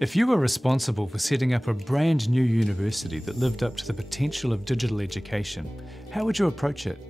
If you were responsible for setting up a brand new university that lived up to the potential of digital education, how would you approach it?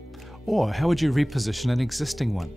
Or how would you reposition an existing one?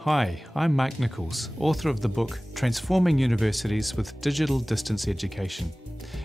Hi, I'm Mark Nichols, author of the book Transforming Universities with Digital Distance Education.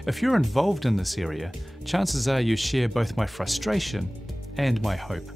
If you're involved in this area, chances are you share both my frustration and my hope.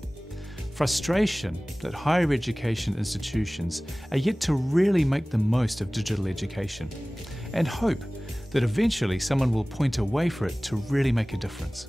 Frustration that higher education institutions are yet to really make the most of digital education and hope that eventually someone will point a way for it to really make a difference.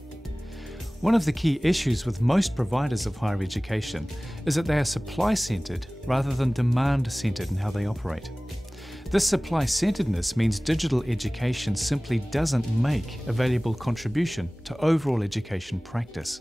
One of the key issues with most providers of higher education is that they are supply centred rather than demand centred in how they operate. This supply centredness means digital education simply doesn't make a valuable contribution to overall education practice.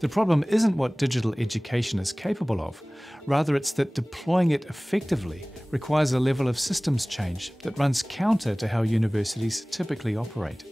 The problem isn't what digital education is capable of, rather, it's that deploying it effectively requires a level of systems change that runs counter to how universities typically operate.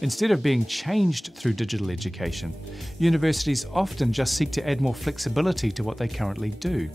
Instead of being changed through digital education, universities often just seek to add more flexibility to what they currently do.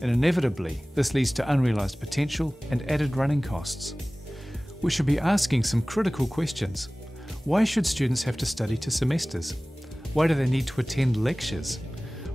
And inevitably, this leads to unrealised potential and added running costs. We should be asking some critical questions. Why should students have to study to semesters? Why do they need to attend lectures?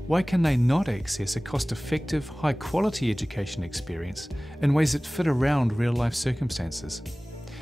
Why can they not access a cost effective, high quality education experience in ways that fit around real life circumstances?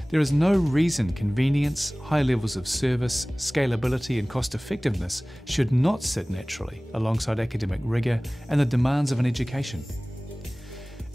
There is no reason convenience, high levels of service, scalability, and cost effectiveness should not sit naturally alongside academic rigour and the demands of an education.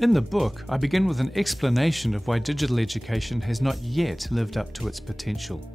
In the book, I begin with an explanation of why digital education has not yet lived up to its potential.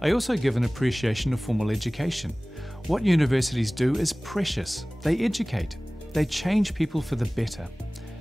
I also give an appreciation of formal education. What universities do is precious. They educate, they change people for the better.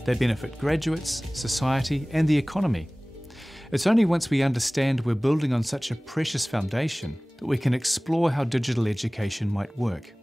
They benefit graduates, society, and the economy. It's only once we understand we're building on such a precious foundation that we can explore how digital education might work.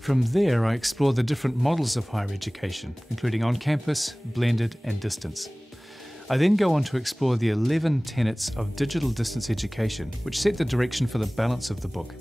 From there, I explore the different models of higher education, including on campus, blended, and distance. I then go on to explore the 11 tenets of digital distance education, which set the direction for the balance of the book.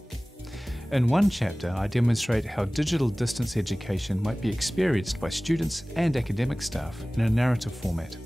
In one chapter, I demonstrate how digital distance education might be experienced by students and academic staff in a narrative format.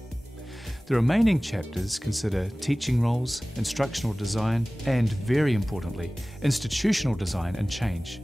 The remaining chapters consider teaching roles, instructional design, and, very importantly, institutional design and change.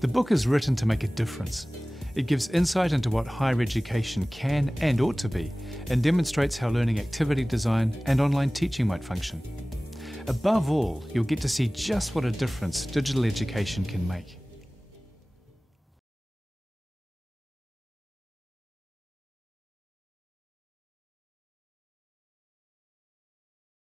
The book is written to make a difference, it gives insight into what higher education can and ought to be, and demonstrates how learning activity design and online teaching might function. Above all, you'll get to see just what a difference digital education can make.